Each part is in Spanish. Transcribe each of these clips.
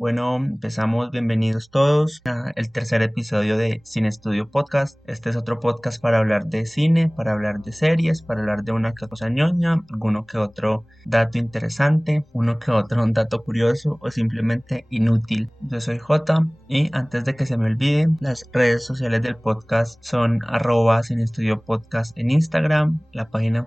Bueno, empezamos, bienvenidos todos a el tercer episodio de Cine Estudio Podcast. Este es otro podcast para hablar de cine, para hablar de series, para hablar de una cosa ñoña, alguno que otro dato interesante, uno que otro dato curioso o simplemente inútil. Yo soy J y antes de que se me olvide, las redes sociales del podcast son arroba Cine Estudio Podcast en Instagram, la página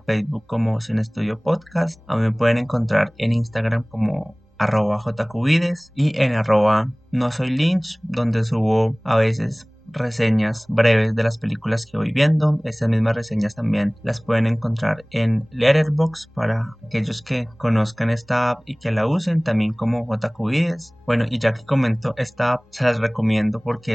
Facebook como Cine Estudio Podcast. A mí me pueden encontrar en Instagram como arroba jcubides y en arroba no soy lynch donde subo a veces reseñas breves de las películas que voy viendo. Estas mismas reseñas también las pueden encontrar en Letterboxd para aquellos que conozcan esta app y que la usen, también como JQvides. Bueno, y ya que comento esta app, se las recomiendo porque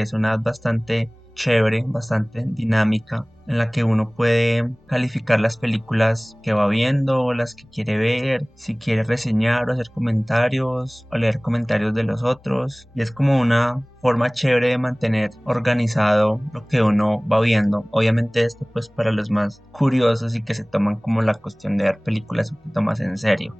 es una app bastante chévere, bastante dinámica en la que uno puede calificar las películas que va viendo, las que quiere ver, si quiere reseñar o hacer comentarios o leer comentarios de los otros. Y es como una forma chévere de mantener organizado lo que uno va viendo. Obviamente esto pues para los más curiosos y que se toman como la cuestión de ver películas un poquito más en serio.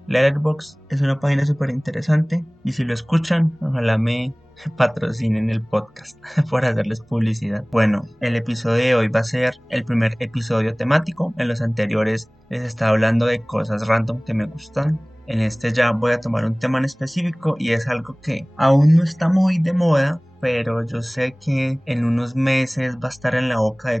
Letterboxd es una página súper interesante y si lo escuchan, ojalá me patrocinen el podcast por hacerles publicidad. Bueno, el episodio de hoy va a ser el primer episodio temático. En los anteriores les estaba hablando de cosas random que me gustan. En este ya voy a tomar un tema en específico y es algo que aún no está muy de moda, pero yo sé que en unos meses va a estar en la boca de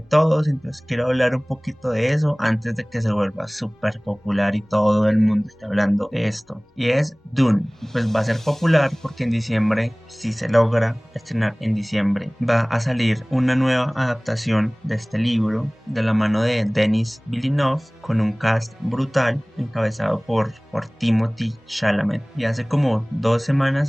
todos, entonces quiero hablar un poquito de eso antes de que se vuelva súper popular y todo el mundo esté hablando de esto. Y es Dune, pues va a ser popular porque en diciembre, si se logra estrenar en diciembre, va a salir una nueva adaptación de este libro de la mano de Denis Villeneuve con un cast brutal encabezado por, por Timothy Chalamet. Y hace como dos semanas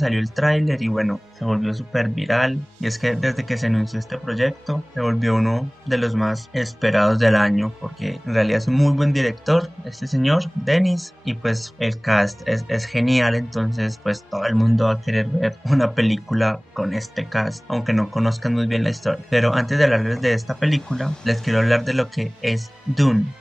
salió el tráiler y bueno, se volvió súper viral y es que desde que se anunció este proyecto se volvió uno de los más esperados del año porque en realidad es un muy buen director este señor Dennis y pues el cast es, es genial entonces pues todo el mundo va a querer ver una película con este cast aunque no conozcan muy bien la historia. Pero antes de hablarles de esta película les quiero hablar de lo que es Dune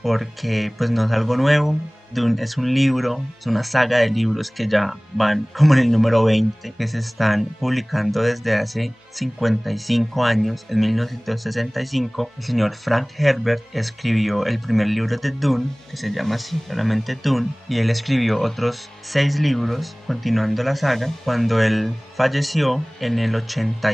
porque pues no es algo nuevo Dune es un libro, es una saga de libros que ya van como en el número 20, que se están publicando desde hace 55 años, en 1965, el señor Frank Herbert escribió el primer libro de Dune, que se llama así, solamente Dune, y él escribió otros seis libros continuando la saga. Cuando él falleció en el 80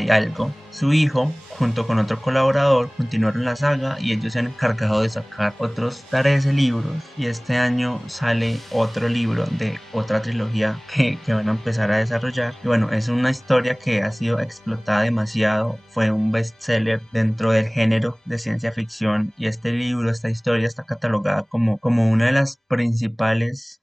y algo, su hijo junto con otro colaborador continuaron la saga y ellos se han encargado de sacar otros 13 libros y este año sale otro libro de otra trilogía que, que, van a empezar a desarrollar. Y bueno es una historia que ha sido explotada demasiado fue un bestseller dentro del género de ciencia ficción y este libro esta historia está catalogada como, como una de las principales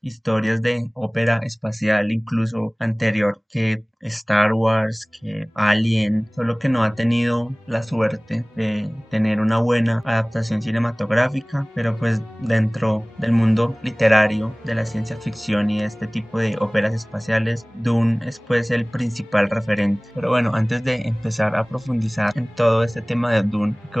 historias de ópera espacial incluso anterior que Star Wars que Alien solo que no ha tenido la suerte de tener una buena adaptación cinematográfica, pero pues dentro del mundo literario de la ciencia ficción y este tipo de óperas espaciales, Dune es pues el principal referente. Pero bueno, antes de empezar a profundizar en todo este tema de Dune, que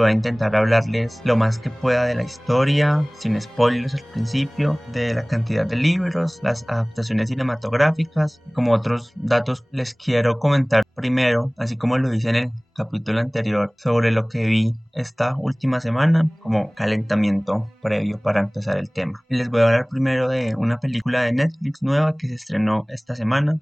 voy a intentar hablarles lo más que pueda de la historia, sin spoilers al principio, de la cantidad de libros, las adaptaciones cinematográficas, como otros datos les quiero comentar primero, así como lo hice en el capítulo anterior sobre lo que vi esta última semana como calentamiento previo para empezar el tema. Les voy a hablar primero de una película de Netflix nueva que se estrenó esta semana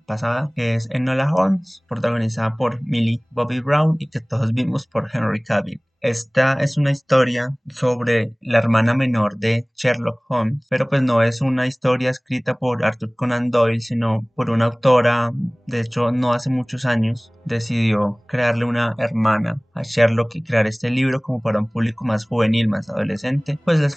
pasada, que es Enola Holmes, protagonizada por Millie Bobby Brown y que todos vimos por Henry Cavill. Esta es una historia sobre la hermana menor de Sherlock Holmes, pero pues no es una historia escrita por Arthur Conan Doyle, sino por una autora, de hecho no hace muchos años, decidió crearle una hermana a Sherlock y crear este libro como para un público más juvenil, más adolescente, pues les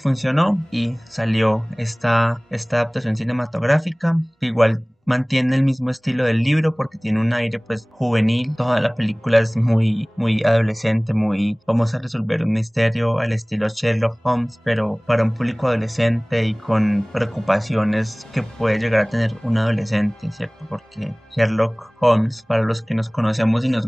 funcionó y salió esta, esta adaptación cinematográfica, igual mantiene el mismo estilo del libro porque tiene un aire pues juvenil. Toda la película es muy muy adolescente, muy vamos a resolver un misterio al estilo Sherlock Holmes, pero para un público adolescente y con preocupaciones que puede llegar a tener un adolescente, ¿cierto? Porque Sherlock Holmes, para los que nos conocemos y nos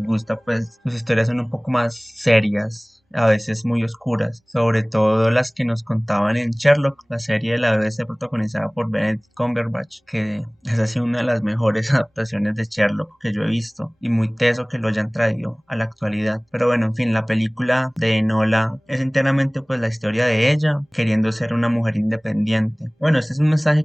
gusta, pues sus historias son un poco más serias, a veces muy oscuras, sobre todo las que nos contaban en Sherlock, la serie de la BBC protagonizada por Benedict Cumberbatch, que es así una de las mejores adaptaciones de Sherlock que yo he visto y muy teso que lo hayan traído a la actualidad. Pero bueno, en fin, la película de Enola es enteramente pues la historia de ella queriendo ser una mujer independiente. Bueno, este es un mensaje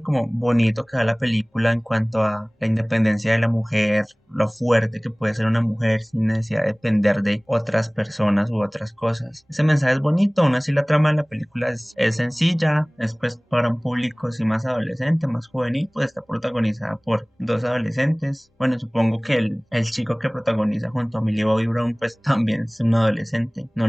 como bonito que da la película en cuanto a la independencia de la mujer, lo fuerte que puede ser una mujer sin necesidad de depender de otras personas u otras cosas. Ese mensaje es bonito, aún así la trama de la película es, sencilla, es pues para un público más adolescente, más juvenil, pues está protagonizada por dos adolescentes. Bueno, supongo que el, el chico que protagoniza junto a Millie Bobby Brown pues también es un adolescente, no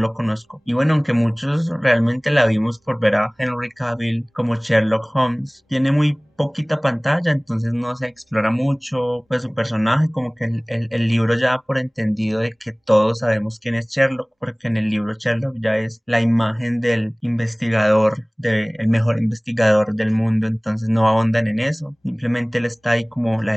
lo conozco. Y bueno, aunque muchos realmente la vimos por ver a Henry Cavill como Sherlock Holmes, tiene muy poquita pantalla, entonces no se explora mucho pues su personaje, como que el, el, libro ya da por entendido de que todos sabemos quién es Sherlock, porque en el libro Sherlock ya es la imagen del investigador, del mejor investigador del mundo, entonces no ahondan en eso, simplemente él está ahí como la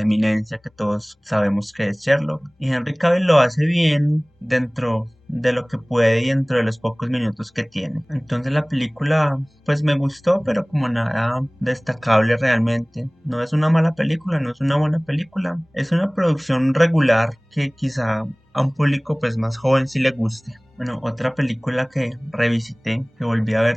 eminencia que todos sabemos que es Sherlock. Y Henry Cavill lo hace bien dentro de lo que puede y dentro de los pocos minutos que tiene. Entonces la película pues me gustó, pero como nada destacable realmente. No es una mala película, no es una buena película. Es una producción regular que quizá a un público pues más joven si le guste. Bueno, otra película que revisité, que volví a ver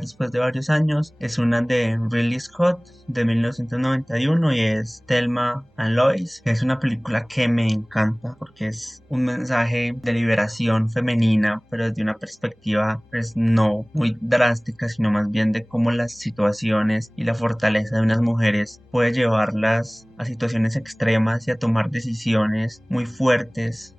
después de varios años, es una de Ridley Scott de 1991 y es Thelma and Lois, que es una película que me encanta porque es un mensaje de liberación femenina, pero desde una perspectiva pues no muy drástica, sino más bien de cómo las situaciones y la fortaleza de unas mujeres puede llevarlas a situaciones extremas y a tomar decisiones muy fuertes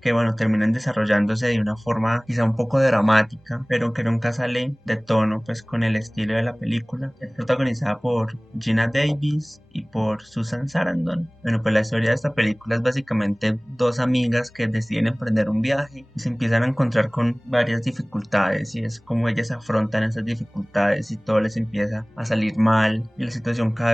que bueno terminan desarrollándose de una forma quizá un poco dramática pero que nunca sale de tono pues con el estilo de la película. Es protagonizada por Gina Davis y por Susan Sarandon. Bueno pues la historia de esta película es básicamente dos amigas que deciden emprender un viaje y se empiezan a encontrar con varias dificultades y es como ellas afrontan esas dificultades y todo les empieza a salir mal y la situación cada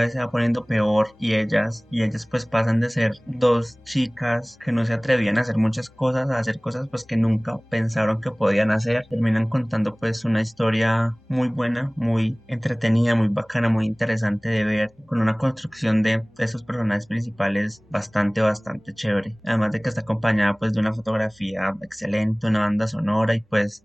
vez se va poniendo peor y ellas y ellas pues pasan de ser dos chicas que no se atrevían a hacer muchas cosas a hacer cosas pues que nunca pensaron que podían hacer. Terminan contando pues una historia muy buena muy entretenida muy bacana muy interesante de ver con una construcción de esos personajes principales bastante bastante chévere. Además de que está acompañada pues de una fotografía excelente una banda sonora y pues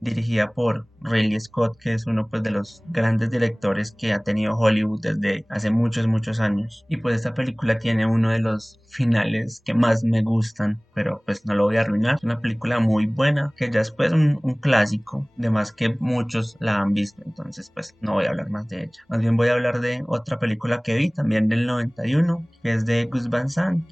dirigida por Ridley Scott que es uno pues de los grandes directores que ha tenido Hollywood desde hace muchos muchos años. Y pues esta película tiene uno de los finales que más me gustan, pero pues no lo voy a arruinar. Es una película muy buena, que ya es pues un, clásico, de más que muchos la han visto, entonces pues no voy a hablar más de ella. Más bien voy a hablar de otra película que vi, también del 91, que es de Gus Van Sant,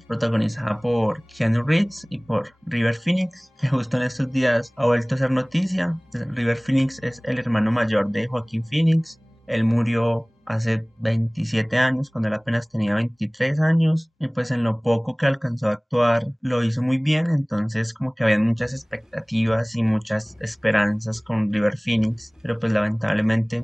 protagonizada por Keanu Reeves y por River Phoenix, que justo en estos días ha vuelto a ser noticia. River Phoenix es el hermano mayor de Joaquín Phoenix. Él murió hace 27 años, cuando él apenas tenía 23 años, y pues en lo poco que alcanzó a actuar lo hizo muy bien, entonces como que había muchas expectativas y muchas esperanzas con River Phoenix, pero pues lamentablemente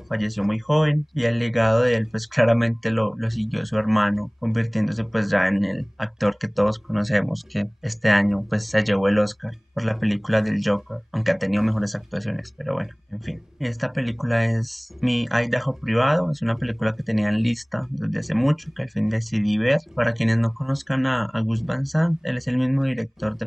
falleció muy joven y el legado de él pues claramente lo, lo siguió su hermano, convirtiéndose pues ya en el actor que todos conocemos que este año pues se llevó el Oscar por la película del Joker, aunque ha tenido mejores actuaciones, pero bueno, en fin. Esta película es mi Idaho privado, es una película que tenía en lista desde hace mucho, que al fin decidí ver. Para quienes no conozcan a, Gus Van Sant, él es el mismo director de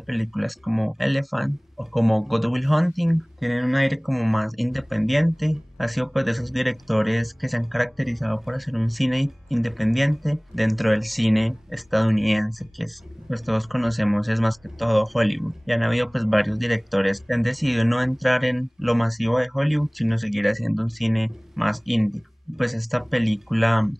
películas como Elephant o como God Will Hunting. Tienen un aire como más independiente. Ha sido pues de esos directores que se han caracterizado por hacer un cine independiente dentro del cine estadounidense, que es, pues todos conocemos, es más que todo Hollywood. Y han habido pues varios directores que han decidido no entrar en lo masivo de Hollywood, sino seguir haciendo un cine más indie pues esta película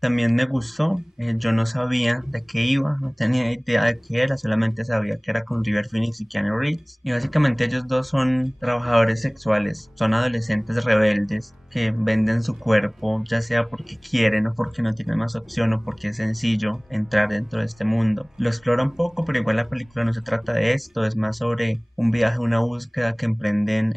también me gustó. Eh, yo no sabía de qué iba, no tenía idea de qué era, solamente sabía que era con River Phoenix y Keanu Reeves. Y básicamente ellos dos son trabajadores sexuales, son adolescentes rebeldes que venden su cuerpo, ya sea porque quieren o porque no tienen más opción o porque es sencillo entrar dentro de este mundo. Lo explora un poco, pero igual la película no se trata de esto, es más sobre un viaje, una búsqueda que emprenden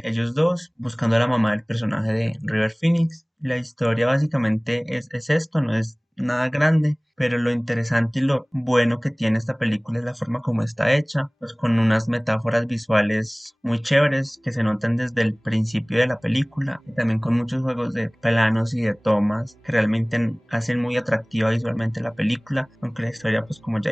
ellos dos, buscando a la mamá del personaje de River Phoenix. La historia básicamente es, es esto, no es nada grande, pero lo interesante y lo bueno que tiene esta película es la forma como está hecha, pues con unas metáforas visuales muy chéveres que se notan desde el principio de la película y también con muchos juegos de planos y de tomas que realmente hacen muy atractiva visualmente la película, aunque la historia pues como ya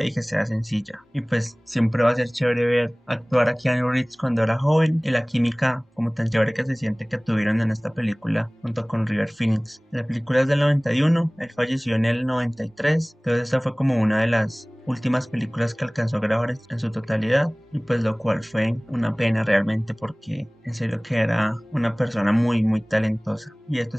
dije sea sencilla. Y pues siempre va a ser chévere ver actuar a Keanu Reeves cuando era joven y la química como tan chévere que se siente que tuvieron en esta película junto con River Phoenix. La película es del 91, él falleció en el 93 entonces esta fue como una de las últimas películas que alcanzó a grabar en su totalidad y pues lo cual fue una pena realmente porque en serio que era una persona muy muy talentosa. Y esto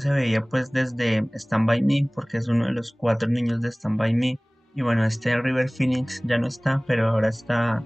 se veía pues desde Stand By Me porque es uno de los cuatro niños de Stand By Me. Y bueno este River Phoenix ya no está pero ahora está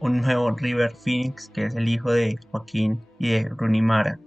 un nuevo River Phoenix que es el hijo de Joaquín y de Rooney Mara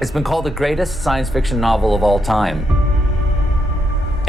It's been called the greatest science fiction novel of all time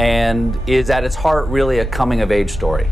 and is at its heart really a coming of age story,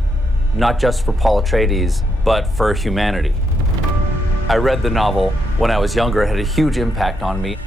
not just for Paul Atreides, but for humanity. I read the novel when I was younger, it had a huge impact on me.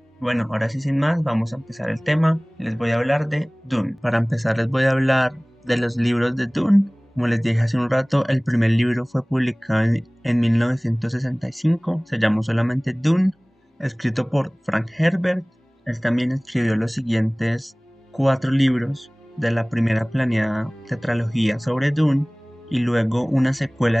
Bueno, ahora sí sin más, vamos a empezar el tema. Les voy a hablar de Dune. Para empezar les voy a hablar de los libros de Dune. Como les dije hace un rato, el primer libro fue publicado en, 1965, se llamó solamente Dune, escrito por Frank Herbert. Él también escribió los siguientes cuatro libros de la primera planeada tetralogía sobre Dune y luego una secuela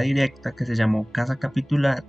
directa que se llamó Casa Capitular,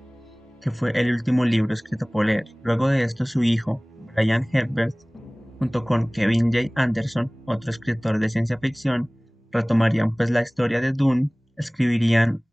que fue el último libro escrito por él. Luego de esto su hijo, Brian Herbert, junto con Kevin J. Anderson, otro escritor de ciencia ficción, retomarían pues la historia de Dune, escribirían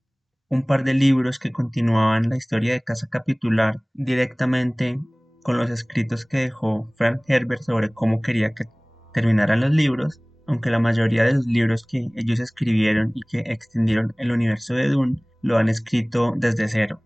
un par de libros que continuaban la historia de Casa Capitular directamente con los escritos que dejó Frank Herbert sobre cómo quería que terminaran los libros, aunque la mayoría de los libros que ellos escribieron y que extendieron el universo de Dune lo han escrito desde cero.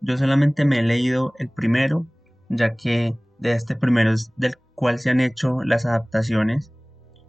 Yo solamente me he leído el primero, ya que de este primero es del cual se han hecho las adaptaciones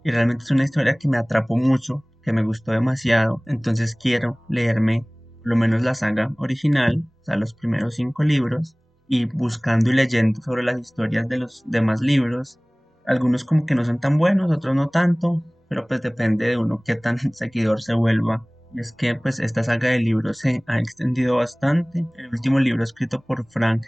y realmente es una historia que me atrapó mucho, que me gustó demasiado, entonces quiero leerme por lo menos la saga original, o sea, los primeros cinco libros, y buscando y leyendo sobre las historias de los demás libros. Algunos como que no son tan buenos, otros no tanto, pero pues depende de uno qué tan seguidor se vuelva. Y es que pues esta saga de libros se ha extendido bastante. El último libro escrito por Frank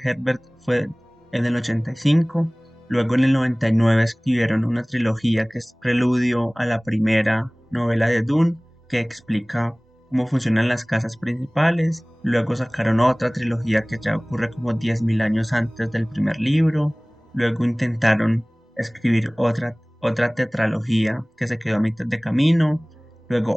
Herbert fue en el 85 Luego en el 99 escribieron una trilogía que es preludio a la primera novela de Dune, que explica cómo funcionan las casas principales. Luego sacaron otra trilogía que ya ocurre como 10.000 años antes del primer libro. Luego intentaron escribir otra, otra tetralogía que se quedó a mitad de camino. Luego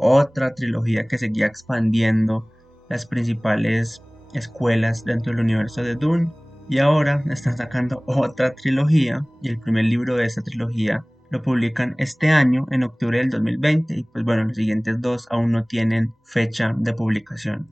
otra trilogía que seguía expandiendo las principales escuelas dentro del universo de Dune. Y ahora están sacando otra trilogía y el primer libro de esta trilogía lo publican este año en octubre del 2020 y pues bueno los siguientes dos aún no tienen fecha de publicación.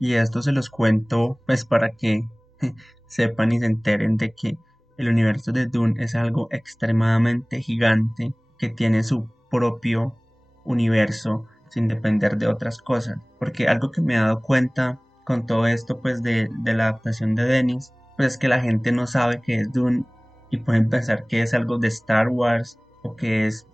Y esto se los cuento pues para que sepan y se enteren de que el universo de Dune es algo extremadamente gigante que tiene su propio universo sin depender de otras cosas. Porque algo que me he dado cuenta con todo esto pues de, la adaptación de Dennis, pues es que la gente no sabe que es Dune y pueden pensar que es algo de Star Wars o que es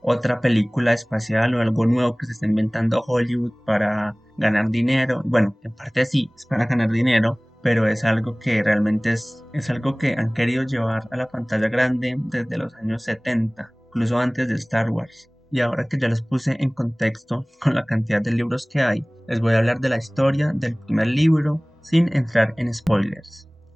otra película espacial o algo nuevo que se está inventando Hollywood para ganar dinero. Bueno, en parte sí, es para ganar dinero, pero es algo que realmente es, es algo que han querido llevar a la pantalla grande desde los años 70, incluso antes de Star Wars. Y ahora que ya les puse en contexto con la cantidad de libros que hay, les voy a hablar de la historia del primer libro sin entrar en spoilers.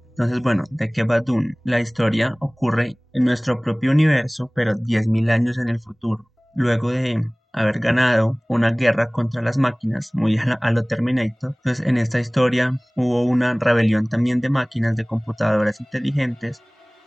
Entonces, bueno, ¿de qué va Dune? La historia ocurre en nuestro propio universo, pero 10.000 años en el futuro. Luego de haber ganado una guerra contra las máquinas, muy a, a, lo Terminator. Pues en esta historia hubo una rebelión también de máquinas, de computadoras inteligentes,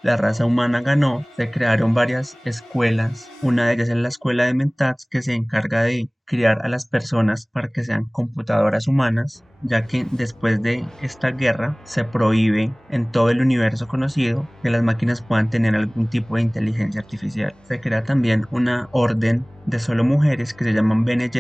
la raza humana ganó, se crearon varias escuelas. Una de ellas es la escuela de Mentats que se encarga de criar a las personas para que sean computadoras humanas, ya que después de esta guerra se prohíbe en todo el universo conocido que las máquinas puedan tener algún tipo de inteligencia artificial. Se crea también una orden de solo mujeres que se llaman Bene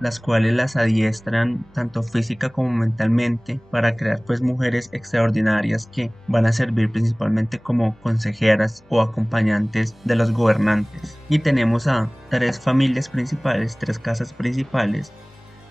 las cuales las adiestran tanto física como mentalmente para crear pues mujeres extraordinarias que van a servir principalmente como consejeras o acompañantes de los gobernantes. Y tenemos a tres familias principales, tres casas principales,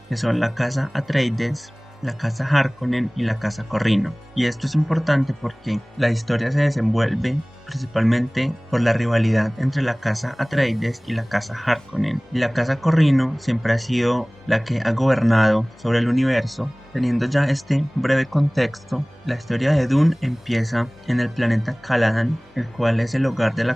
que son la casa Atreides, la casa Harkonnen y la casa Corrino. Y esto es importante porque la historia se desenvuelve principalmente por la rivalidad entre la casa Atreides y la casa Harkonnen. Y la casa Corrino siempre ha sido la que ha gobernado sobre el universo. Teniendo ya este breve contexto, la historia de Dune empieza en el planeta Caladan, el cual es el hogar de la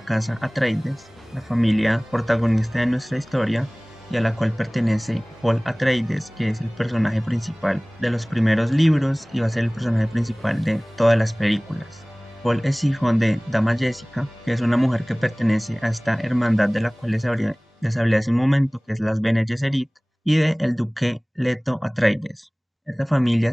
casa Atreides, la familia protagonista de nuestra historia, y a la cual pertenece Paul Atreides, que es el personaje principal de los primeros libros y va a ser el personaje principal de todas las películas. Paul es hijo de Dama Jessica, que es una mujer que pertenece a esta hermandad de la cual les, hablé hace un momento, que es las Bene Gesserit, y de el duque Leto Atreides. Esta familia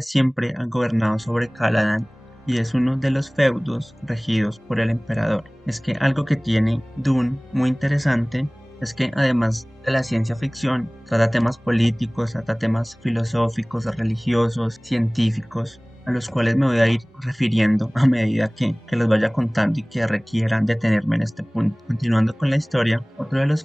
siempre ha gobernado sobre Caladan y es uno de los feudos regidos por el emperador. Es que algo que tiene Dune muy interesante es que además de la ciencia ficción, trata temas políticos, trata temas filosóficos, religiosos, científicos, a los cuales me voy a ir refiriendo a medida que, que los vaya contando y que requieran detenerme en este punto. Continuando con la historia, otro de los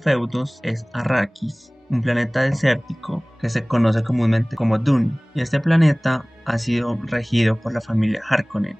feudos es Arrakis, un planeta desértico que se conoce comúnmente como Dune, y este planeta ha sido regido por la familia Harkonnen,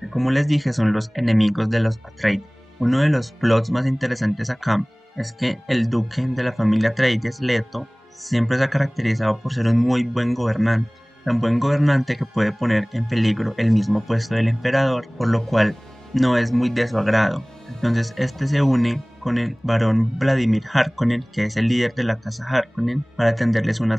que como les dije son los enemigos de los Atreides. Uno de los plots más interesantes acá es que el duque de la familia Atreides, Leto, siempre se ha caracterizado por ser un muy buen gobernante, tan buen gobernante que puede poner en peligro el mismo puesto del emperador, por lo cual no es muy de su agrado. Entonces este se une con el barón Vladimir Harkonnen, que es el líder de la casa Harkonnen, para tenderles una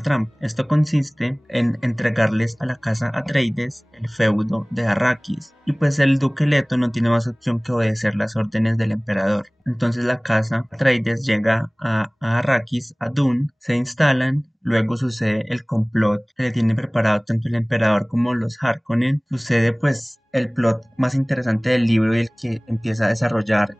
trampa. Esto consiste en entregarles a la casa Atreides el feudo de Arrakis, y pues el duque Leto no tiene más opción que obedecer las órdenes del emperador. Entonces la casa Atreides llega a, a Arrakis, a Dune, se instalan Luego sucede el complot que le tiene preparado tanto el emperador como los Harkonnen. Sucede pues el plot más interesante del libro y el que empieza a desarrollar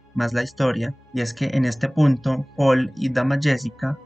más la historia. Y es que en este punto Paul y Dama Jessica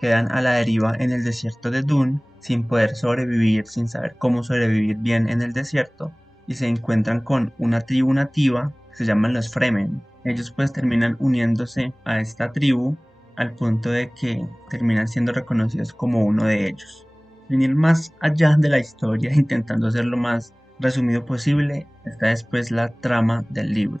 quedan a la deriva en el desierto de Dune sin poder sobrevivir, sin saber cómo sobrevivir bien en el desierto. Y se encuentran con una tribu nativa que se llaman los Fremen. Ellos pues terminan uniéndose a esta tribu al punto de que terminan siendo reconocidos como uno de ellos. Sin ir más allá de la historia, intentando hacer lo más resumido posible, está después la trama del libro.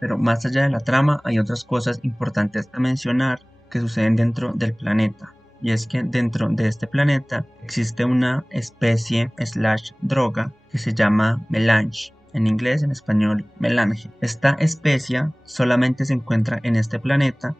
Pero más allá de la trama hay otras cosas importantes a mencionar que suceden dentro del planeta. Y es que dentro de este planeta existe una especie slash droga que se llama melange. En inglés, en español, melange. Esta especie solamente se encuentra en este planeta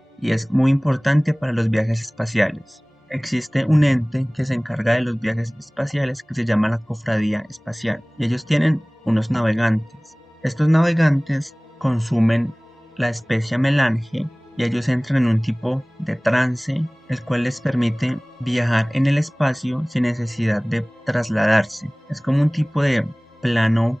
y es muy importante para los viajes espaciales. Existe un ente que se encarga de los viajes espaciales que se llama la Cofradía Espacial y ellos tienen unos navegantes. Estos navegantes consumen la especie melange y ellos entran en un tipo de trance el cual les permite viajar en el espacio sin necesidad de trasladarse. Es como un tipo de plano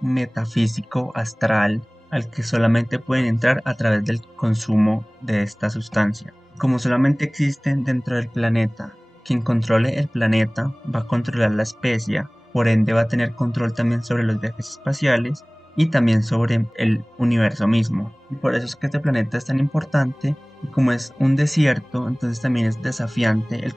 metafísico astral al que solamente pueden entrar a través del consumo de esta sustancia. Como solamente existen dentro del planeta, quien controle el planeta va a controlar la especie, por ende va a tener control también sobre los viajes espaciales y también sobre el universo mismo. Y por eso es que este planeta es tan importante y como es un desierto, entonces también es desafiante el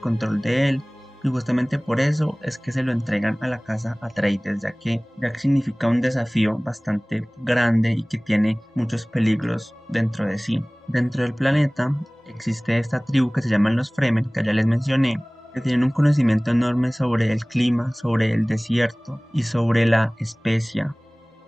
control de él y justamente por eso es que se lo entregan a la casa Atreides, ya que, que significa un desafío bastante grande y que tiene muchos peligros dentro de sí. Dentro del planeta existe esta tribu que se llaman los Fremen, que ya les mencioné, que tienen un conocimiento enorme sobre el clima, sobre el desierto y sobre la especia.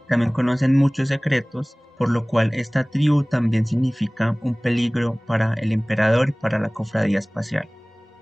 También conocen muchos secretos, por lo cual esta tribu también significa un peligro para el emperador y para la cofradía espacial.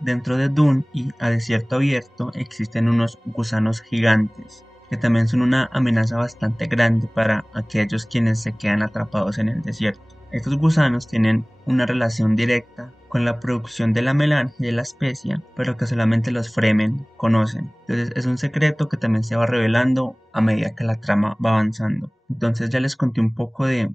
Dentro de Dune y a desierto abierto existen unos gusanos gigantes, que también son una amenaza bastante grande para aquellos quienes se quedan atrapados en el desierto. Estos gusanos tienen una relación directa con la producción de la melange de la especia, pero que solamente los Fremen conocen. Entonces es un secreto que también se va revelando a medida que la trama va avanzando. Entonces ya les conté un poco de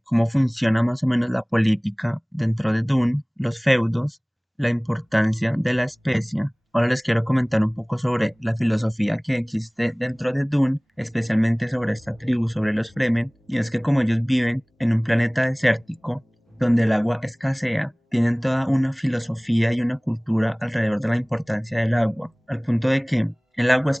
cómo funciona más o menos la política dentro de Dune, los feudos, la importancia de la especia Ahora les quiero comentar un poco sobre la filosofía que existe dentro de Dune, especialmente sobre esta tribu, sobre los Fremen, y es que como ellos viven en un planeta desértico, donde el agua escasea, tienen toda una filosofía y una cultura alrededor de la importancia del agua, al punto de que el agua es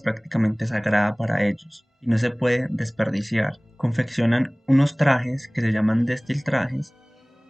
prácticamente sagrada para ellos y no se puede desperdiciar. Confeccionan unos trajes que se llaman destiltrajes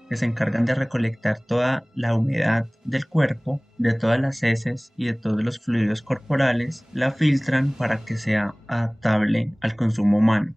que se encargan de recolectar toda la humedad del cuerpo, de todas las heces y de todos los fluidos corporales, la filtran para que sea adaptable al consumo humano.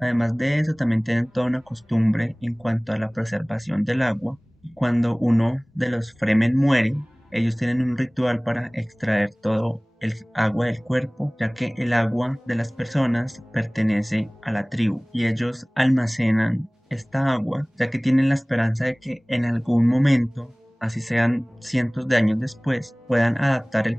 Además de eso, también tienen toda una costumbre en cuanto a la preservación del agua. Cuando uno de los Fremen muere, ellos tienen un ritual para extraer todo el agua del cuerpo, ya que el agua de las personas pertenece a la tribu y ellos almacenan esta agua, ya que tienen la esperanza de que en algún momento, así sean cientos de años después, puedan adaptar el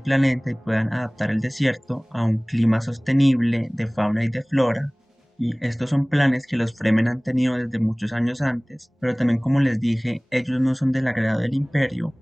planeta y puedan adaptar el desierto a un clima sostenible de fauna y de flora. Y estos son planes que los Fremen han tenido desde muchos años antes, pero también como les dije, ellos no son del agrado del imperio,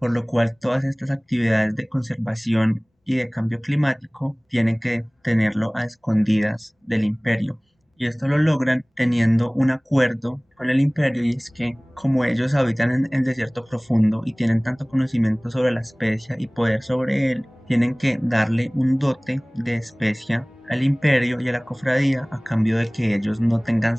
por lo cual todas estas actividades de conservación y de cambio climático tienen que tenerlo a escondidas del imperio y esto lo logran teniendo un acuerdo con el imperio y es que como ellos habitan en el desierto profundo y tienen tanto conocimiento sobre la especia y poder sobre él, tienen que darle un dote de especia al imperio y a la cofradía a cambio de que ellos no tengan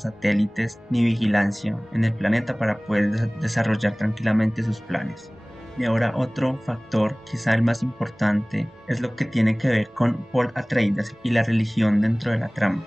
satélites ni vigilancia en el planeta para poder desarrollar tranquilamente sus planes. Y ahora otro factor, quizá el más importante, es lo que tiene que ver con Paul Atreides y la religión dentro de la trama.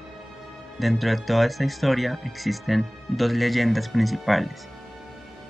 Dentro de toda esta historia existen dos leyendas principales.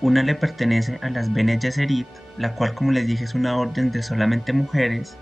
Una le pertenece a las Bene Gesserit, la cual como les dije es una orden de solamente mujeres,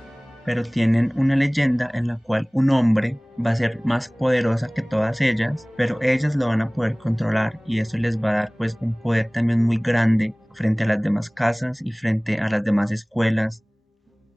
pero tienen una leyenda en la cual un hombre va a ser más poderosa que todas ellas, pero ellas lo van a poder controlar y eso les va a dar pues un poder también muy grande frente a las demás casas y frente a las demás escuelas,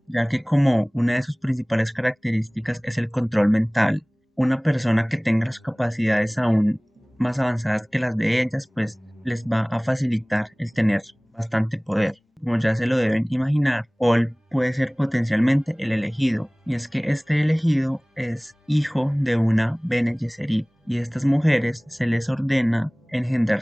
ya que como una de sus principales características es el control mental, una persona que tenga las capacidades aún más avanzadas que las de ellas, pues les va a facilitar el tener bastante poder. Como ya se lo deben imaginar, Paul puede ser potencialmente el elegido, y es que este elegido es hijo de una Bene Gesserit, y estas mujeres se les ordena engendrar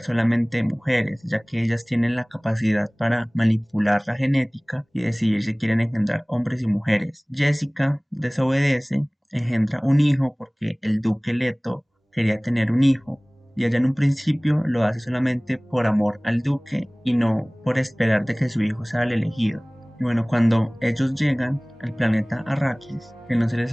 solamente mujeres, ya que ellas tienen la capacidad para manipular la genética y decidir si quieren engendrar hombres y mujeres. Jessica desobedece engendra un hijo porque el duque Leto quería tener un hijo y ella en un principio lo hace solamente por amor al duque y no por esperar de que su hijo sea el elegido. Y bueno, cuando ellos llegan al planeta Arrakis, que no se les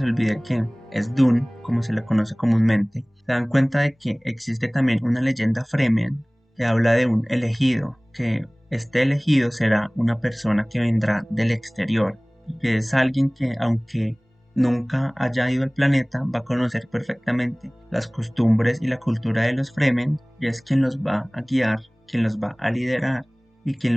olvide que es Dune, como se le conoce comúnmente, se dan cuenta de que existe también una leyenda Fremen que habla de un elegido, que este elegido será una persona que vendrá del exterior y que es alguien que aunque nunca haya ido al planeta va a conocer perfectamente las costumbres y la cultura de los Fremen y es quien los va a guiar, quien los va a liderar y quien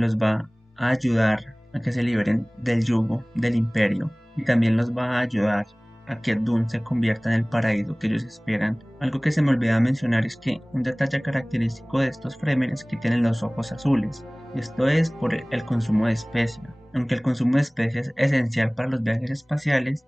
los va a ayudar a que se liberen del yugo del imperio y también los va a ayudar a que Dune se convierta en el paraíso que ellos esperan. Algo que se me olvida mencionar es que un detalle característico de estos Fremen es que tienen los ojos azules. Esto es por el consumo de especia. Aunque el consumo de especies es esencial para los viajes espaciales,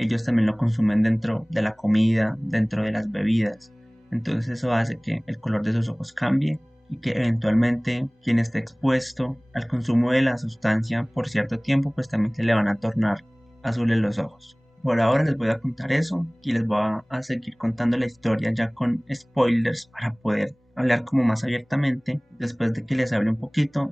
ellos también lo consumen dentro de la comida, dentro de las bebidas. Entonces eso hace que el color de sus ojos cambie y que eventualmente quien esté expuesto al consumo de la sustancia por cierto tiempo pues también se le van a tornar azules los ojos. Por ahora les voy a contar eso y les voy a seguir contando la historia ya con spoilers para poder hablar como más abiertamente después de que les hable un poquito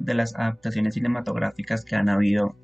de las adaptaciones cinematográficas que han habido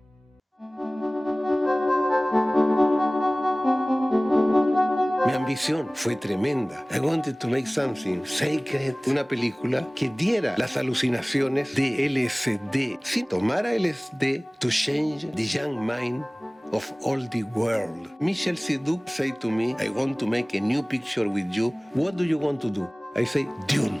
Ambición fue tremenda. I wanted to make something sacred, una película que diera las alucinaciones de LSD. Si tomara LSD to change the young mind of all the world. Michel Siduk say to me, I want to make a new picture with you. What do you want to do? I say, Dune.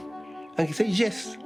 And he say, yes.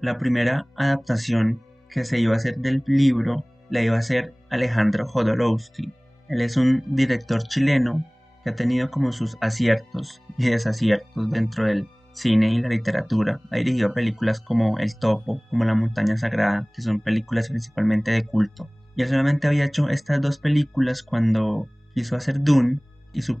La primera adaptación que se iba a hacer del libro la iba a hacer Alejandro Jodorowsky. Él es un director chileno que ha tenido como sus aciertos y desaciertos dentro del cine y la literatura. Ha dirigido películas como El Topo, como La Montaña Sagrada, que son películas principalmente de culto. Y él solamente había hecho estas dos películas cuando quiso hacer Dune y su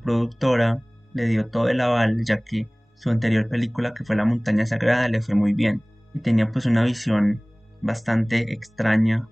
productora le dio todo el aval ya que su anterior película que fue La Montaña Sagrada le fue muy bien y tenía pues una visión bastante extraña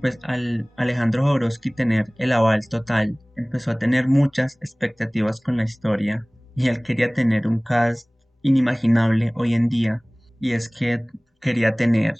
pues al Alejandro Jodorowsky tener el aval total empezó a tener muchas expectativas con la historia y él quería tener un cast inimaginable hoy en día. Y es que quería tener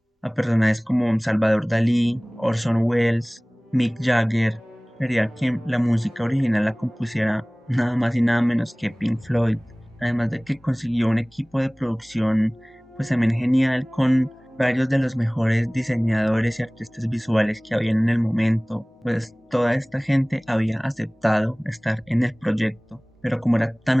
a personajes como Salvador Dalí, Orson Welles, Mick Jagger, quería que la música original la compusiera nada más y nada menos que Pink Floyd, además de que consiguió un equipo de producción pues también genial con varios de los mejores diseñadores y artistas visuales que habían en el momento, pues toda esta gente había aceptado estar en el proyecto, pero como era tan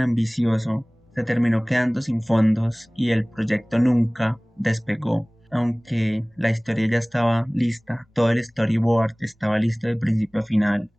ambicioso, se terminó quedando sin fondos y el proyecto nunca despegó. Aunque la historia ya estaba lista, todo el storyboard estaba listo de principio a final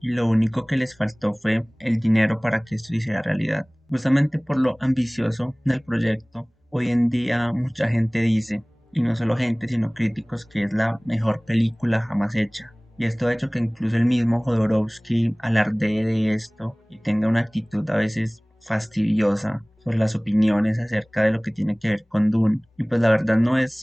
y lo único que les faltó fue el dinero para que esto hiciera realidad. Justamente por lo ambicioso del proyecto, hoy en día mucha gente dice, y no solo gente, sino críticos, que es la mejor película jamás hecha. Y esto ha hecho que incluso el mismo Jodorowsky alardee de esto y tenga una actitud a veces fastidiosa sobre las opiniones acerca de lo que tiene que ver con Dune. Y pues la verdad no es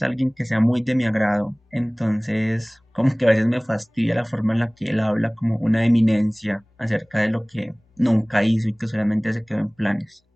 alguien que sea muy de mi agrado. Entonces como que a veces me fastidia la forma en la que él habla como una eminencia acerca de lo que nunca hizo y que solamente se quedó en planes.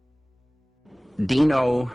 Dino uh,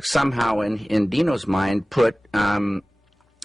somehow in, in Dino's mind put um,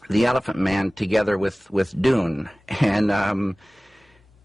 the Elephant Man together with, with Dune. And um,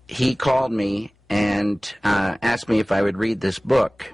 he called me and uh, asked me if I would read this book.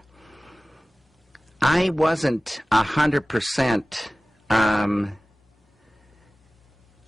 I wasn't a hundred percent. Um,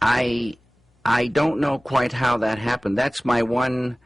I I don't know quite how that happened. That's my one,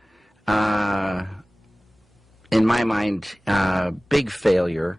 uh, in my mind, uh, big failure.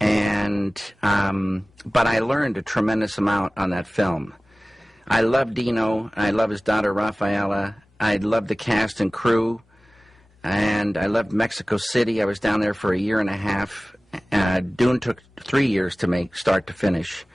And um, but I learned a tremendous amount on that film. I love Dino. I love his daughter Rafaela. I love the cast and crew and I left Mexico City. I was down there for a year and a half. Uh, Dune took three years to make, start to finish.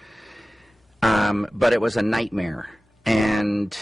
Um, but it was a nightmare, and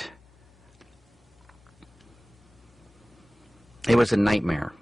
it was a nightmare.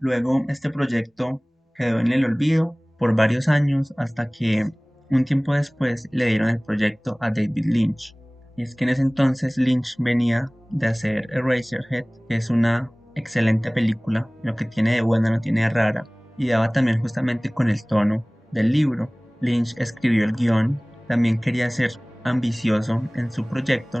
Luego, este proyecto quedó en el olvido por varios años hasta que un tiempo después le dieron el proyecto a David Lynch. Y es que en ese entonces Lynch venía de hacer Eraserhead, que es una excelente película, lo que tiene de buena no tiene de rara, y daba también justamente con el tono del libro. Lynch escribió el guion, también quería ser ambicioso en su proyecto,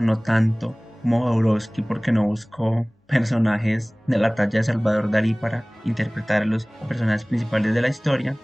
no tanto como Borowski porque no buscó personajes de la talla de Salvador Dalí para interpretar los personajes principales de la historia,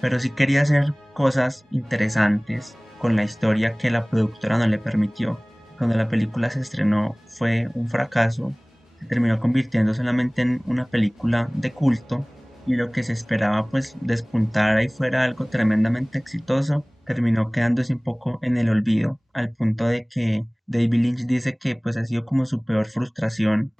pero sí quería hacer cosas interesantes con la historia que la productora no le permitió. Cuando la película se estrenó fue un fracaso, se terminó convirtiendo solamente en una película de culto y lo que se esperaba pues despuntara y fuera algo tremendamente exitoso terminó quedándose un poco en el olvido al punto de que David Lynch dice que pues ha sido como su peor frustración.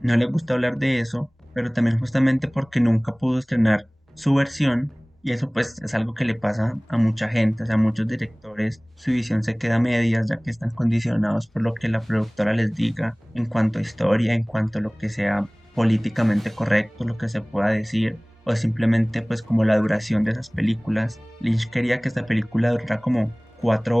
No le gusta hablar de eso pero también justamente porque nunca pudo estrenar su versión y eso pues es algo que le pasa a mucha gente, a muchos directores su visión se queda a medias ya que están condicionados por lo que la productora les diga en cuanto a historia, en cuanto a lo que sea políticamente correcto, lo que se pueda decir o simplemente pues como la duración de esas películas. Lynch quería que esta película durara como cuatro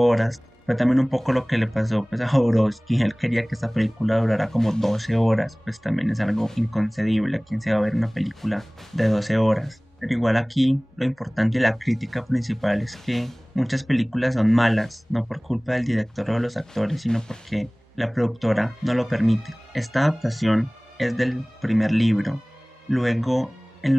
horas. Fue también un poco lo que le pasó pues a Jodorowsky. Él quería que esta película durara como 12 horas. Pues también es algo inconcebible. ¿Quién se va a ver una película de 12 horas? Pero igual aquí lo importante y la crítica principal es que muchas películas son malas, no por culpa del director o de los actores, sino porque la productora no lo permite. Esta adaptación es del primer libro. Luego, en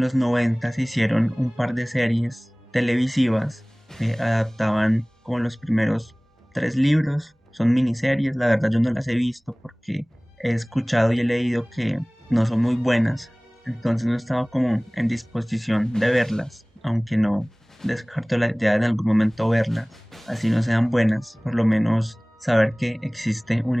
los 90 se hicieron un par de series televisivas que adaptaban como los primeros tres libros. Son miniseries, la verdad yo no las he visto porque he escuchado y he leído que no son muy buenas, entonces no estaba como en disposición de verlas, aunque no descarto la idea de en algún momento verla, así no sean buenas, por lo menos saber que existe un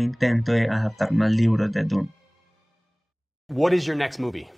intento de adaptar más libros de Dune. What is your next movie?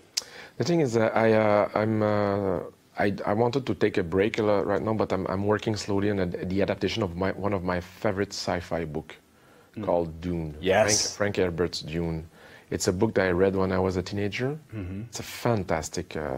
The thing is that I, uh, I'm, uh, I, I wanted to take a break uh, right now, but I'm, I'm working slowly on a, the adaptation of my, one of my favorite sci-fi book mm. called Dune. Yes. Frank, Frank Herbert's Dune. It's a book that I read when I was a teenager. Mm-hmm. It's a fantastic, uh,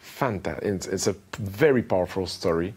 fanta- it's, it's a very powerful story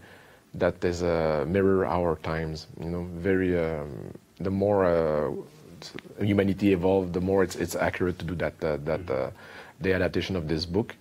that is a mirror our times. You know, very um, the more uh, humanity evolved, the more it's, it's accurate to do that uh, that mm-hmm. uh, the adaptation of this book.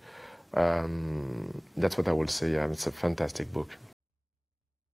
Um, that's what I would say. Yeah, it's a fantastic book.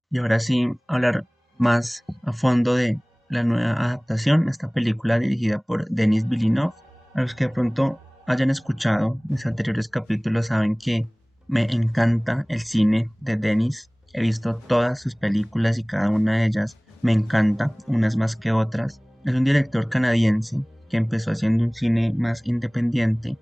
Y ahora sí, hablar más a fondo de la nueva adaptación, esta película dirigida por Denis Villeneuve. A los que de pronto hayan escuchado mis anteriores capítulos saben que me encanta el cine de Denis. He visto todas sus películas y cada una de ellas me encanta, unas más que otras. Es un director canadiense que empezó haciendo un cine más independiente,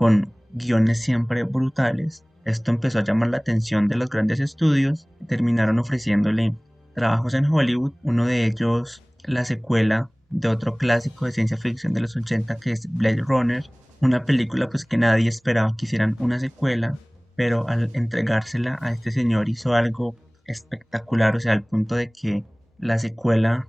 con guiones siempre brutales. Esto empezó a llamar la atención de los grandes estudios y terminaron ofreciéndole trabajos en Hollywood, uno de ellos la secuela de otro clásico de ciencia ficción de los 80 que es Blade Runner, una película pues que nadie esperaba que hicieran una secuela, pero al entregársela a este señor hizo algo espectacular, o sea, al punto de que la secuela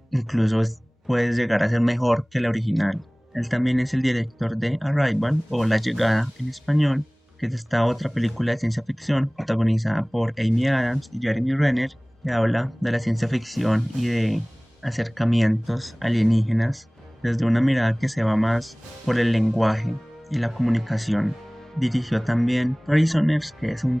incluso puede llegar a ser mejor que la original. Él también es el director de Arrival o La Llegada en español, que es esta otra película de ciencia ficción protagonizada por Amy Adams y Jeremy Renner, que habla de la ciencia ficción y de acercamientos alienígenas desde una mirada que se va más por el lenguaje y la comunicación. Dirigió también Prisoners, que es un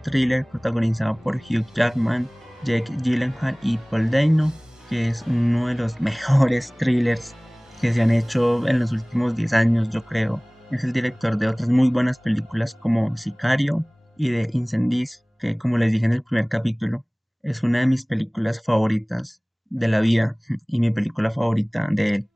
thriller protagonizado por Hugh Jackman, Jake Gyllenhaal y Paul Dano, que es uno de los mejores thrillers que se han hecho en los últimos 10 años, yo creo. Es el director de otras muy buenas películas como Sicario y de Incendies, que como les dije en el primer capítulo, es una de mis películas favoritas de la vida y mi película favorita de él.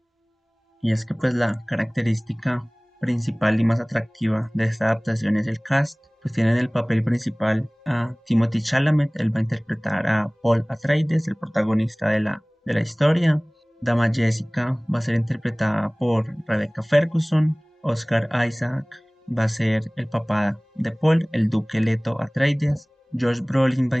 Y es que pues la característica principal y más atractiva de esta adaptación es el cast, pues tienen el papel principal a Timothy Chalamet, él va a interpretar a Paul Atreides, el protagonista de la, de la historia. Dama Jessica va a ser interpretada por Rebecca Ferguson, Oscar Isaac va a ser el papá de Paul, el duque Leto Atreides, Josh Brolin va a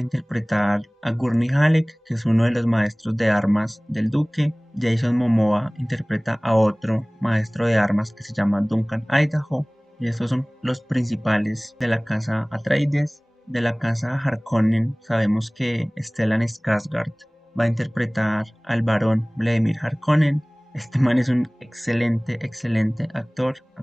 interpretar a Gurney Halleck, que es uno de los maestros de armas del duque. Jason Momoa interpreta a otro maestro de armas que se llama Duncan Idaho. Y estos son los principales de la casa Atreides. De la casa Harkonnen sabemos que Stellan Skarsgård va a interpretar al varón Vladimir Harkonnen. Este man es un excelente, excelente actor. Ha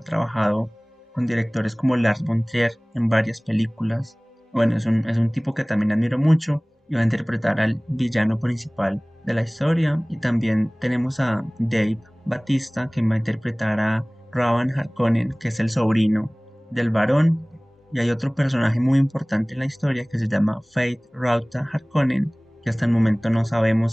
trabajado con directores como Lars von Trier en varias películas bueno, es un, es un tipo que también admiro mucho y va a interpretar al villano principal de la historia. Y también tenemos a Dave Batista, que va a interpretar a Ravan Harkonnen, que es el sobrino del varón. Y hay otro personaje muy importante en la historia que se llama Faith Rauta Harkonnen, que hasta el momento no sabemos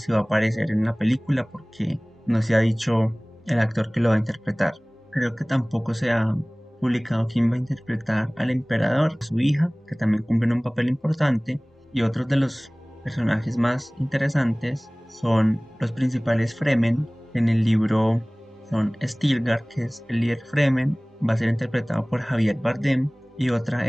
si va a aparecer en la película porque no se ha dicho el actor que lo va a interpretar. Creo que tampoco se ha publicado quién va a interpretar al emperador, su hija, que también cumple un papel importante, y otros de los personajes más interesantes son los principales Fremen. En el libro son Stilgar, que es el líder Fremen, va a ser interpretado por Javier Bardem, y otra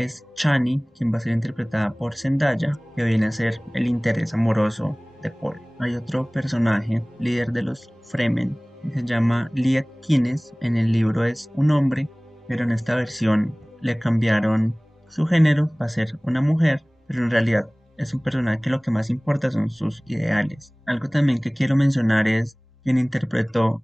es Chani, quien va a ser interpretada por Zendaya, que viene a ser el interés amoroso de Paul. Hay otro personaje, líder de los Fremen, que se llama Liet Kines, en el libro es un hombre pero en esta versión le cambiaron su género para ser una mujer, pero en realidad es un personaje que lo que más importa son sus ideales. Algo también que quiero mencionar es quien interpretó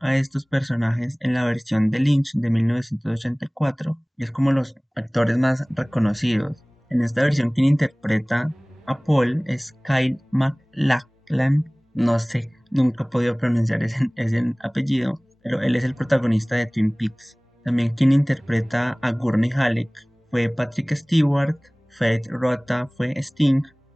a estos personajes en la versión de Lynch de 1984 y es como los actores más reconocidos. En esta versión quien interpreta a Paul es Kyle MacLachlan, no sé, nunca he podido pronunciar ese, ese apellido, pero él es el protagonista de Twin Peaks. También quien interpreta a Gurney Halleck fue Patrick Stewart, Faith Rota fue Sting,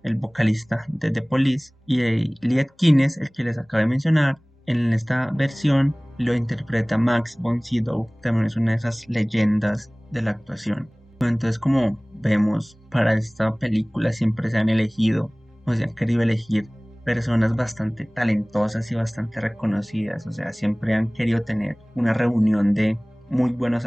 el vocalista de The Police, y Liet Kines, el que les acabo de mencionar, en esta versión lo interpreta Max von Sydow, también es una de esas leyendas de la actuación. Entonces como vemos, para esta película siempre se han elegido o sea, han querido elegir personas bastante talentosas y bastante reconocidas, o sea, siempre han querido tener una reunión de muy buenos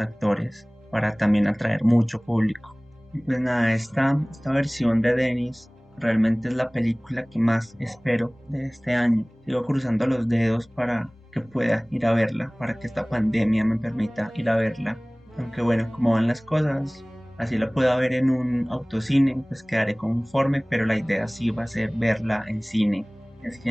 actores para también atraer mucho público. Pues nada, esta, esta versión de Dennis realmente es la película que más espero de este año. Sigo cruzando los dedos para que pueda ir a verla, para que esta pandemia me permita ir a verla. Aunque bueno, como van las cosas, así la pueda ver en un autocine, pues quedaré conforme, pero la idea sí va a ser verla en cine. Es que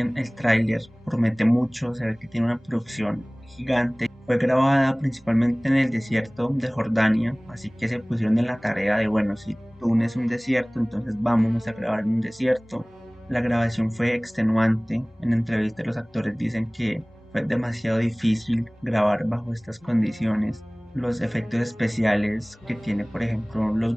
el tráiler promete mucho, se ve que tiene una producción gigante. Fue grabada principalmente en el desierto de Jordania, así que se pusieron en la tarea de, bueno, si Dune es un desierto, entonces vámonos a grabar en un desierto. La grabación fue extenuante. En entrevistas los actores dicen que fue demasiado difícil grabar bajo estas condiciones. Los efectos especiales que tiene, por ejemplo, los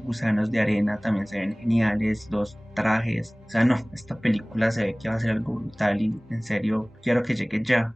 gusanos de arena también se ven geniales, los trajes. O sea, no, esta película se ve que va a ser algo brutal y en serio quiero que llegue ya.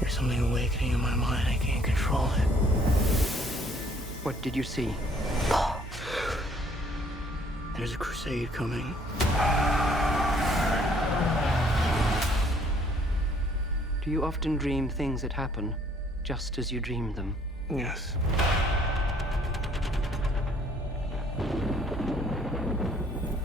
There's something awakening in my mind. I can't control it. What did you see? There's a crusade coming. Do you often dream things that happen just as you dream them? Yes.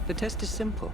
The test is simple.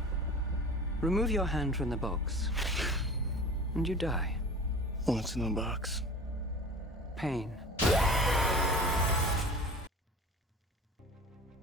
Remove your hand from the box, and you die. What's in the box? Pain.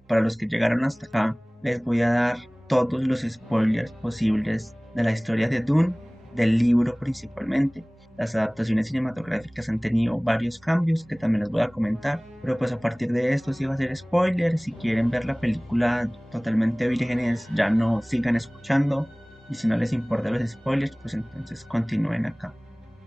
Para los que llegaron hasta acá, les voy a dar todos los spoilers posibles de la historia de Dune, del libro principalmente. Las adaptaciones cinematográficas han tenido varios cambios que también les voy a comentar, pero pues a partir de esto sí va a ser spoiler. Si quieren ver la película totalmente vírgenes, ya no sigan escuchando. Y si no les importa los spoilers, pues entonces continúen acá.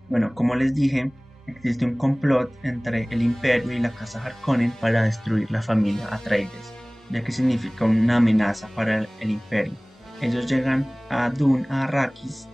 Bueno, como les dije, existe un complot entre el Imperio y la Casa Harkonnen para destruir la familia Atreides, ya que significa una amenaza para el, Imperio. Ellos llegan a Dune, a Arrakis,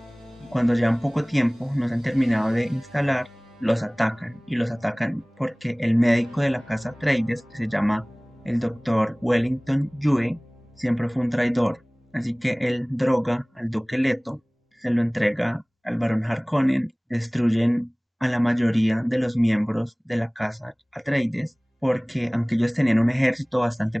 y cuando llevan poco tiempo, no se han terminado de instalar, los atacan. Y los atacan porque el médico de la Casa Atreides, que se llama el Dr. Wellington Yue, siempre fue un traidor. Así que él droga al Duque Leto, se lo entrega al barón Harkonnen, destruyen a la mayoría de los miembros de la casa Atreides, porque aunque ellos tenían un ejército bastante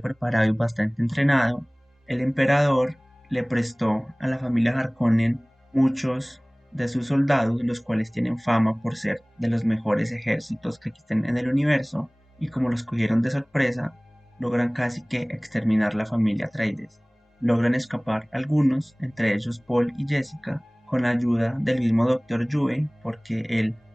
preparado y bastante entrenado, el emperador le prestó a la familia Harkonnen muchos de sus soldados, los cuales tienen fama por ser de los mejores ejércitos que existen en el universo, y como los cogieron de sorpresa, logran casi que exterminar la familia Atreides. Logran escapar algunos, entre ellos Paul y Jessica, con ayuda del mismo Dr. Yue, porque él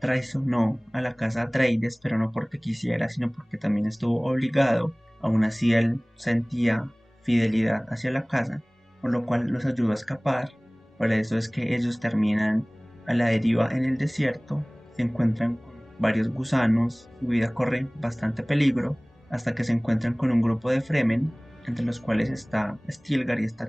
traicionó a la casa Atreides, pero no porque quisiera, sino porque también estuvo obligado. Aún así él sentía fidelidad hacia la casa, por lo cual los ayudó a escapar. Por eso es que ellos terminan a la deriva en el desierto, se encuentran con varios gusanos, su vida corre bastante peligro, hasta que se encuentran con un grupo de Fremen, entre los cuales está Stilgar y está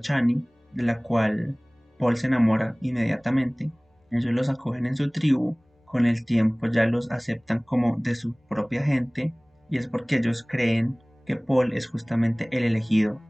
Chani, de la cual Paul se enamora inmediatamente. Ellos los acogen en su tribu. Con el tiempo ya los aceptan como de su propia gente. Y es porque ellos creen que Paul es justamente el elegido.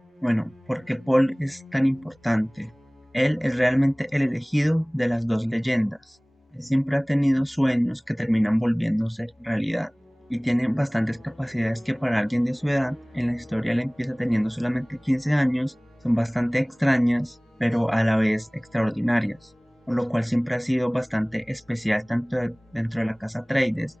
Bueno, porque Paul es tan importante. Él es realmente el elegido de las dos leyendas. Él siempre ha tenido sueños que terminan volviéndose realidad. Y tiene bastantes capacidades que para alguien de su edad, en la historia le empieza teniendo solamente 15 años, son bastante extrañas pero a la vez extraordinarias, por lo cual siempre ha sido bastante especial tanto dentro de la casa Trades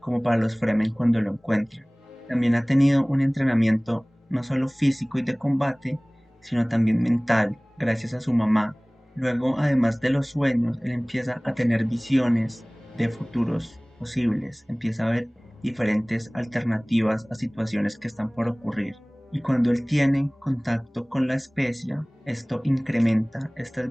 como para los Fremen cuando lo encuentran. También ha tenido un entrenamiento no solo físico y de combate, sino también mental, gracias a su mamá. Luego, además de los sueños, él empieza a tener visiones de futuros posibles, empieza a ver diferentes alternativas a situaciones que están por ocurrir y cuando él tiene contacto con la especie, esto incrementa estas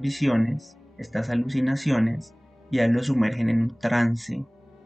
visiones, estas alucinaciones y a él lo sumergen en un trance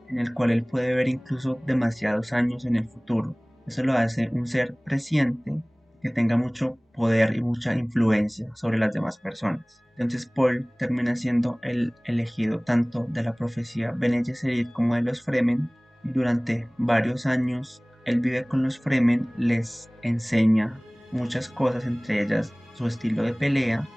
en el cual él puede ver incluso demasiados años en el futuro. Eso lo hace un ser presciente que tenga mucho poder y mucha influencia sobre las demás personas. Entonces Paul termina siendo el elegido tanto de la profecía Bene Gesserit como de los Fremen Durante varios años él vive con los Fremen, les enseña muchas cosas, entre ellas su estilo de pelea,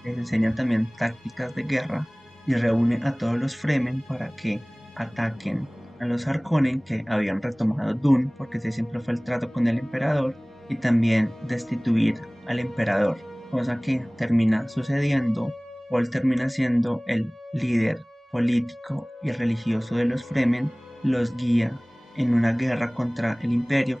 les enseña también tácticas de guerra y reúne a todos los Fremen para que ataquen a los Harkonnen que habían retomado Dune, porque ese siempre fue el trato con el emperador, y también destituir al emperador, cosa que termina sucediendo. Paul termina siendo el líder político y religioso de los Fremen, los guía en una guerra contra el imperio,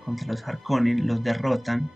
contra los Harkonnen, los derrotan.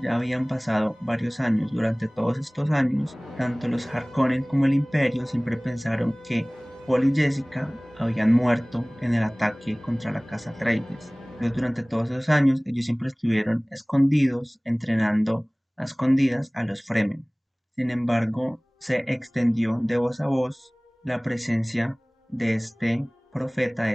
Ya habían pasado varios años, durante todos estos años, tanto los Harkonnen como el imperio siempre pensaron que Paul y Jessica habían muerto en el ataque contra la casa Atreides. Pero durante todos esos años ellos siempre estuvieron escondidos, entrenando a escondidas a los Fremen. Sin embargo, se extendió de voz a voz la presencia de este profeta, de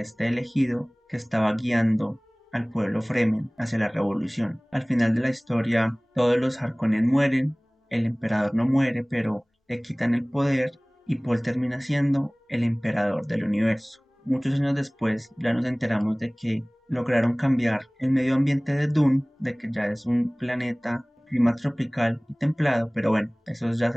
este elegido, que estaba guiando al pueblo Fremen hacia la revolución. Al final de la historia, todos los Harkonnen mueren, el emperador no muere, pero le quitan el poder y Paul termina siendo el emperador del universo. Muchos años después ya nos enteramos de que lograron cambiar el medio ambiente de Dune, de que ya es un planeta clima tropical y templado, pero bueno, eso ya es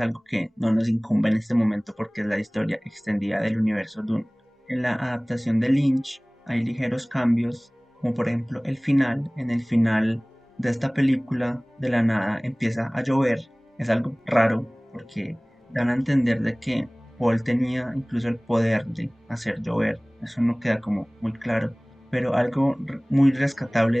algo que no nos incumbe en este momento porque es la historia extendida del universo Dune. En la adaptación de Lynch hay ligeros cambios, como por ejemplo el final, en el final de esta película de la nada empieza a llover, es algo raro porque dan a entender de que Paul tenía incluso el poder de hacer llover, eso no queda como muy claro. Pero algo muy rescatable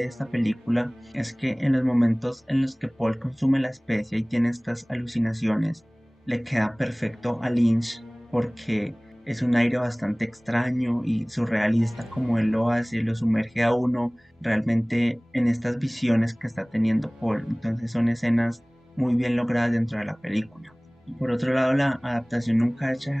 de esta película es que en los momentos en los que Paul consume la especie y tiene estas alucinaciones, le queda perfecto a Lynch porque es un aire bastante extraño y surrealista como él lo hace, lo sumerge a uno realmente en estas visiones que está teniendo Paul. Entonces son escenas muy bien logradas dentro de la película. Por otro lado, la adaptación nunca hecha de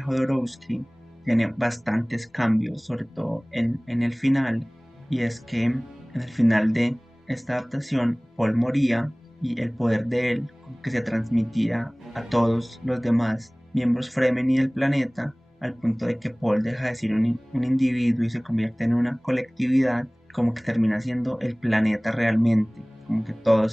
Jodorowsky tiene bastantes cambios, sobre todo en, en el final, y es que en el final de esta adaptación Paul moría y el poder de él que se transmitía a todos los demás miembros Fremen y del planeta al punto de que Paul deja de ser un, un individuo y se convierte en una colectividad como que termina siendo el planeta realmente como que todos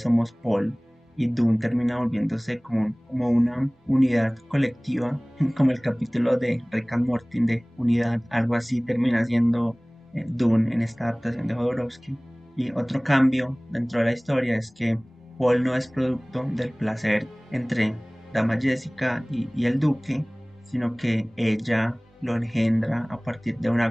somos Paul y Dune termina volviéndose como, como una unidad colectiva como el capítulo de Rick and Morty de unidad algo así termina siendo eh, Dune en esta adaptación de Jodorowsky. Y otro cambio dentro de la historia es que Paul no es producto del placer entre Dama Jessica y, y el Duque, sino que ella lo engendra a partir de una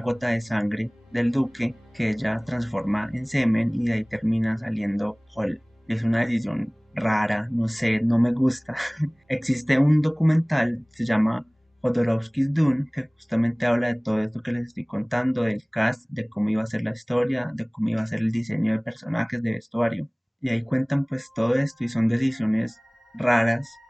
gota de sangre del Duque que ella transforma en semen y de ahí termina saliendo Paul. Es una decisión rara, no sé, no me gusta. Existe un documental, se llama Jodorowsky's Dune, que justamente habla de todo esto que les estoy contando, del cast, de cómo iba a ser la historia, de cómo iba a ser el diseño de personajes, de vestuario. Y ahí cuentan pues todo esto y son decisiones raras.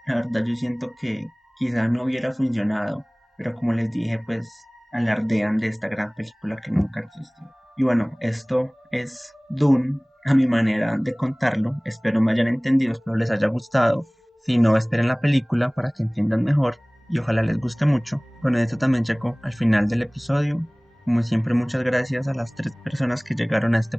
La verdad yo siento que quizá no hubiera funcionado, pero como les dije pues alardean de esta gran película que nunca existió. Y bueno, esto es Dune, a mi manera de contarlo. Espero me hayan entendido, espero les haya gustado. Si no, esperen la película para que entiendan mejor y ojalá les guste mucho. Con esto también checo al final del episodio. Como siempre, muchas gracias a las tres personas que llegaron a este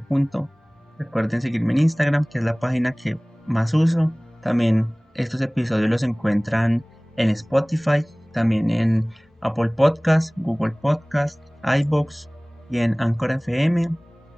punto. Recuerden seguirme en Instagram, que es la página que más uso. También estos episodios los encuentran en Spotify, también en Apple Podcast, Google Podcast, iBox y en Anchor FM.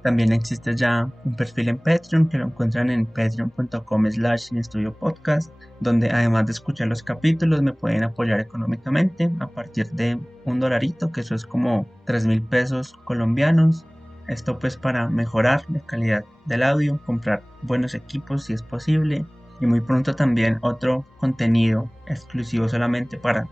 También existe ya un perfil en Patreon que lo encuentran en patreon.com slash podcast, donde además de escuchar los capítulos me pueden apoyar económicamente a partir de un dolarito, que eso es como 3 mil pesos colombianos. Esto pues para mejorar la calidad del audio, comprar buenos equipos si es posible y muy pronto también otro contenido exclusivo solamente para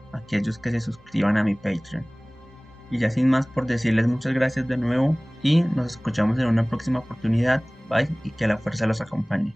aquellos que se suscriban a mi Patreon. Y ya sin más por decirles muchas gracias de nuevo y nos escuchamos en una próxima oportunidad. Bye y que la fuerza los acompañe.